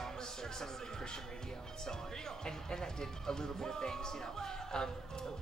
songs, or some of did Christian radio and so on, and and that did a little bit of things, you know. Um,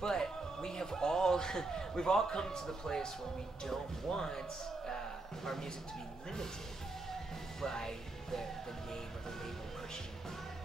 but we have all we've all come to the place where we don't want uh, our music to be limited by the, the name of the label Christian.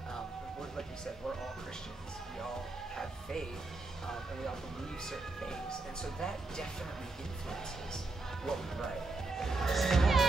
Um, like you said, we're all Christians. We all have faith, um, and we all believe certain things, and so that definitely influences what we write.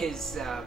Is um,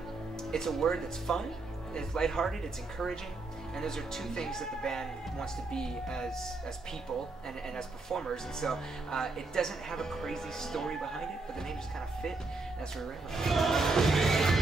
it's a word that's fun, it's lighthearted, it's encouraging, and those are two things that the band wants to be as as people and, and as performers. And so uh, it doesn't have a crazy story behind it, but the name just kind of fit, and that's where we're at.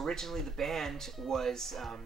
Originally the band was um,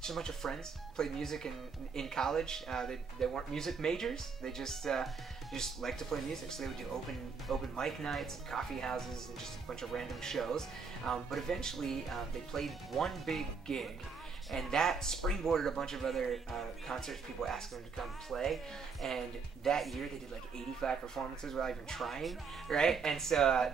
just a bunch of friends played music in in college. Uh, they, they weren't music majors. They just uh, just liked to play music. So they would do open open mic nights, and coffee houses, and just a bunch of random shows. Um, but eventually um, they played one big gig. And that springboarded a bunch of other uh, concerts. People asked them to come play, and that year they did like 85 performances without even trying, right? And so uh,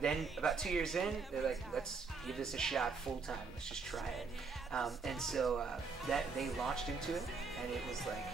then about two years in, they're like, let's give this a shot full time. Let's just try it. Um, and so uh, that they launched into it, and it was like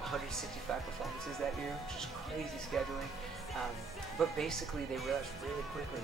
165 performances that year, which is crazy scheduling. Um, but basically, they realized really quickly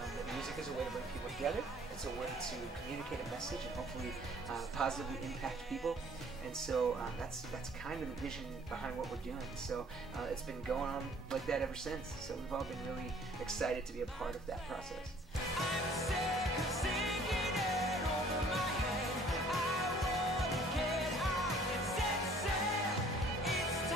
um, that music is a way to bring people together. It's a way to communicate a message and hopefully uh, positively impact people. And so uh, that's that's kind of the vision behind what we're doing. So uh, it's been going on like that ever since. So we've all been really excited to be a part of that process.